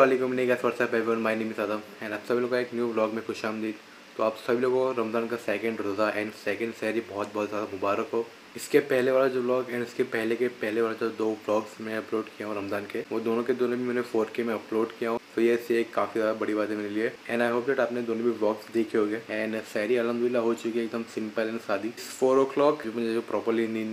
असलम नहीं guys what's up ever my name is Adam and आप सभी लोगों का एक न्यू ब्लॉग में खुश आमदीद तो आप सभी लोगों को रमज़ान का सेकंड रोज़ा एंड सेकंड सहरी बहुत बहुत ज़्यादा मुबारक हो। इसके पहले वाला जो ब्लॉग एंड इसके पहले के पहले वाला जो दो ब्लॉग्स मैं अपलोड किया हूँ रमज़ान के, वो दोनों के दोनों भी मैंने फोर के में अपलोड किया हूँ। तो ये से एक काफ़ी ज़्यादा बड़ी बात है मेरे लिए। एंड आई होप डेट आपने दोनों भी ब्लॉग्स देखे होंगे। एंड सहरी अलहमदिल्ला हो चुकी है एकदम सिंपल एंड सादी। फोर ओ क्लॉक मुझे जो प्रॉपरली नींद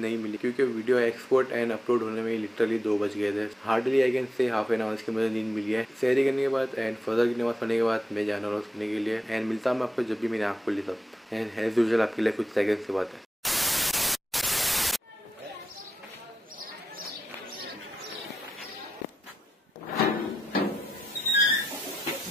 नहीं मिली, क्योंकि वीडियो एक्सपोर्ट एंड अपलोड होने में लिटरली दो बज गए थे। Hardly I can say half an hours की मुझे नींद मिली है। सहरी करने के बाद एंड फर्दर की नमाज़ पढ़ने के बाद, मैं जाना रहा करने के लिए। एंड मिलता हूँ मैं आपको जब भी मैंने आपको तब एंड एज यूजल आपके लिए कुछ सेकंड की बात है।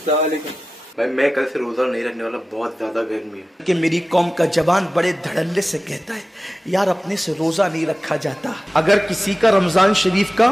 भाई मैं कल से रोजा नहीं रखने वाला बहुत ज़्यादा गर्मी है। कि मेरी कौम का जवान बड़े धड़ल्ले से कहता है यार अपने से रोजा नहीं रखा जाता। अगर किसी का रमज़ान शरीफ का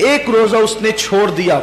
एक रोजा उसने छोड़ दिया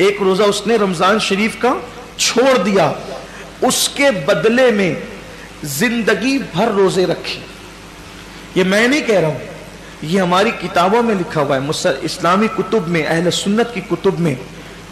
एक रोजा उसने रमज़ान शरीफ का छोड़ दिया उसके बदले में ज़िंदगी भर रोज़े रखे। ये मैं नहीं कह रहा हूँ ये हमारी किताबों में लिखा हुआ है। मुसल इस्लामी कुतुब में अहल सुन्नत की कुतुब में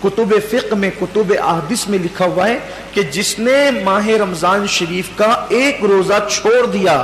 कुतुब फ़िक में, कुतुब अहदिस में लिखा हुआ है कि जिसने माह रमज़ान शरीफ का एक रोज़ा छोड़ दिया,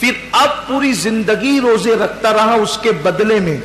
फिर अब पूरी ज़िंदगी रोज़े रखता रहा उसके बदले में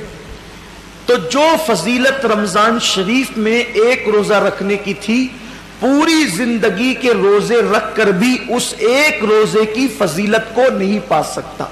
तो जो फजीलत रमज़ान शरीफ में एक रोज़ा रखने की थी, पूरी ज़िंदगी के रोज़े रख कर भी उस एक रोज़े की फजीलत को नहीं पा सकता।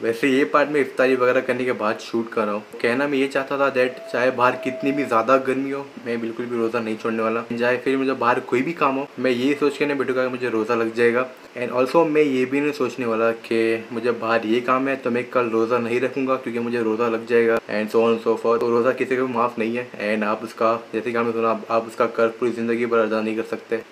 वैसे ये पार्ट में इफ्तारी वगैरह करने के बाद शूट कर रहा हूँ। कहना मैं ये चाहता था दैट चाहे बाहर कितनी भी ज़्यादा गर्मी हो, मैं बिल्कुल भी रोज़ा नहीं छोड़ने वाला। चाहे फिर मुझे बाहर कोई भी काम हो, मैं ये सोच के नहीं बैठूँगा कि मुझे रोज़ा लग जाएगा। एंड ऑल्सो मैं ये भी नहीं सोचने वाला कि मुझे बाहर ये काम है तो मैं कल रोज़ा नहीं रखूँगा, क्योंकि मुझे रोज़ा लग जाएगा and so on so forth तो रोज़ा किसी को माफ़ नहीं है एंड आप उसका, जैसे कि आपने सुना, आप उसका कर्ज पूरी ज़िंदगी भर अदा नहीं कर सकते।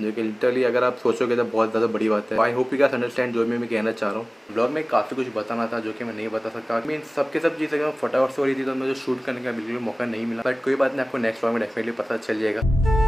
जो कि लिटरली अगर आप सोचोगे तो बहुत ज़्यादा बड़ी बात है। I hope you guys understand जो भी मैं कहना चाह रहा हूँ। ब्लॉग में काफ़ी कुछ बताना था, जो कि मैं नहीं बता सकता। मीन सबके सब चीज़ अगर फटाफट से हो रही थी तो मुझे शूट करने का बिल्कुल मौका नहीं मिला। बट कोई बात नहीं, आपको नेक्स्ट ब्लॉग में डेफिनेटली पता चल जाएगा।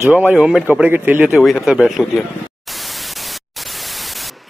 जो हमारी होममेड कपड़े की थैली होती है वही सबसे बेस्ट होती है।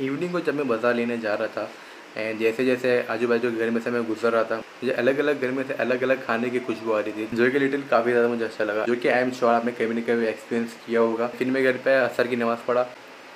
इवनिंग को जब मैं बाज़ार लेने जा रहा था एंड जैसे जैसे आजू बाजू घर में से मैं गुजर रहा था मुझे अलग अलग घर में से अलग अलग खाने की खुशबू आ रही थी। जो कि लिटिल काफ़ी ज़्यादा मुझे अच्छा लगा। जो कि आई एम श्योर आपने कभी ना कभी एक्सपीरियंस किया होगा। फिर मैं घर पर असर की नमाज़ पढ़ा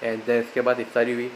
एंड इसके बाद इफ्तारी हुई।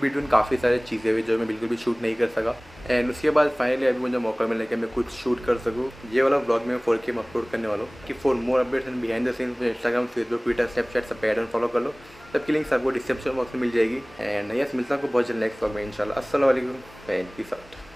बिटवीन काफ़ी सारी चीज़ें हुई जो मैं बिल्कुल भी शूट नहीं कर सका। एंड उसके बाद फाइनली अभी मुझे मौका मिला कि मैं कुछ शूट कर सकूँ। ये वाला ब्लॉग मैं फोर के अपलोड करने वाला हूँ। कि for more updates and behind the scenes Instagram Facebook Twitter Snapchat सब पैटर्न फॉलो कर लो। सबकी लिंक सबको डिस्क्रिप्शन बॉक्स में मिल जाएगी। एंड यस मिलता हूँ बहुत जल्द नेक्स्ट ब्लॉग में इंशाल्लाह अस्सलाम वालेकुम एंड पीस आउट